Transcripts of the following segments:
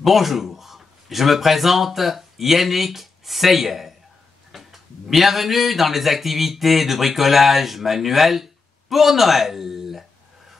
Bonjour, je me présente Yannick Seyer. Bienvenue dans les activités de bricolage manuel pour Noël.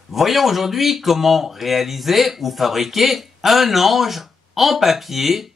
Voyons aujourd'hui comment réaliser ou fabriquer un ange en papier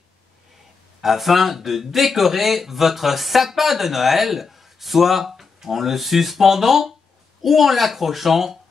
afin de décorer votre sapin de Noël, soit en le suspendant ou en l'accrochant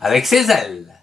avec ses ailes.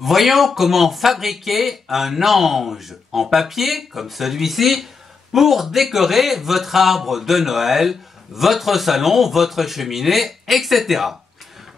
Voyons comment fabriquer un ange en papier, comme celui-ci, pour décorer votre arbre de Noël, votre salon, votre cheminée, etc.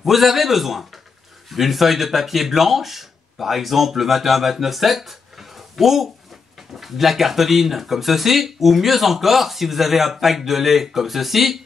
Vous avez besoin d'une feuille de papier blanche, par exemple 21-29-7, ou de la cartoline comme ceci, ou mieux encore, si vous avez un pack de lait comme ceci,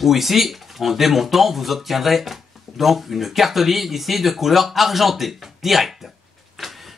ou ici, en démontant, vous obtiendrez donc une cartoline ici de couleur argentée, directe.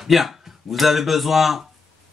Bien, vous avez besoin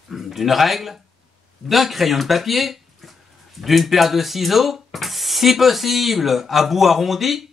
d'une règle, d'un crayon de papier, d'une paire de ciseaux, si possible à bout arrondi,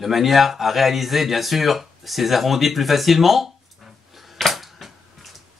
de manière à réaliser bien sûr ces arrondis plus facilement.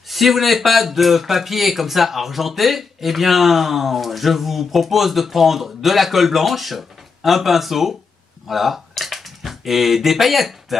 Si vous n'avez pas de papier comme ça argenté, eh bien je vous propose de prendre de la colle blanche, un pinceau, voilà, et des paillettes.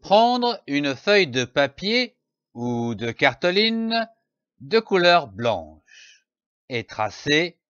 Prendre une feuille de papier ou de cartoline de couleur blanche et tracer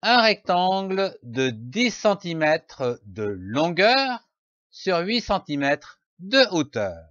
un rectangle de 10 cm de longueur sur 8 cm de hauteur.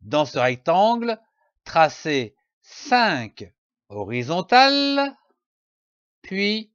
Dans ce rectangle, tracer 5 horizontales, puis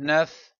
9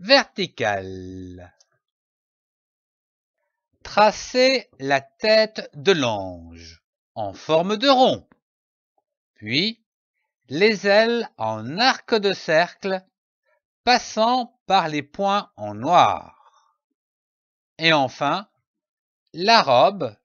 verticales. Tracez la tête de l'ange en forme de rond, puis les ailes en arc de cercle passant par les points en noir. Et enfin, la robe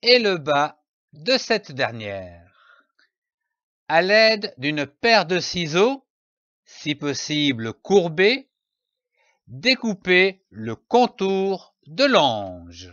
et le bas de cette dernière. À l'aide d'une paire de ciseaux, si possible courbé, découpez le contour de l'ange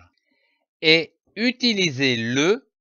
et utilisez-le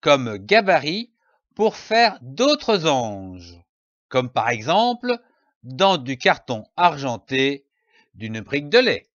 comme gabarit pour faire d'autres anges, comme par exemple dans du carton argenté d'une brique de lait.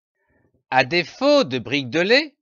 À défaut de brique de lait,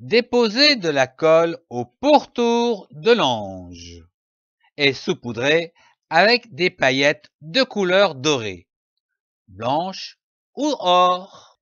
déposez de la colle au pourtour de l'ange et saupoudrez avec des paillettes de couleur dorée, blanche ou or.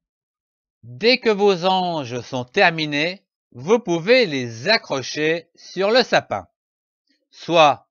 Dès que vos anges sont terminés, vous pouvez les accrocher sur le sapin, soit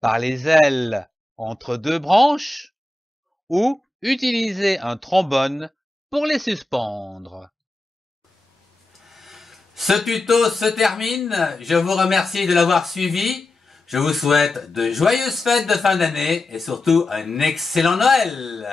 par les ailes entre deux branches, ou utiliser un trombone pour les suspendre. Ce tuto se termine. Je vous remercie de l'avoir suivi. Je vous souhaite de joyeuses fêtes de fin d'année et surtout un excellent Noël.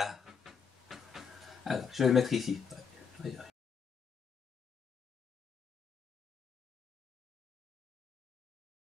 Alors, je vais le mettre ici.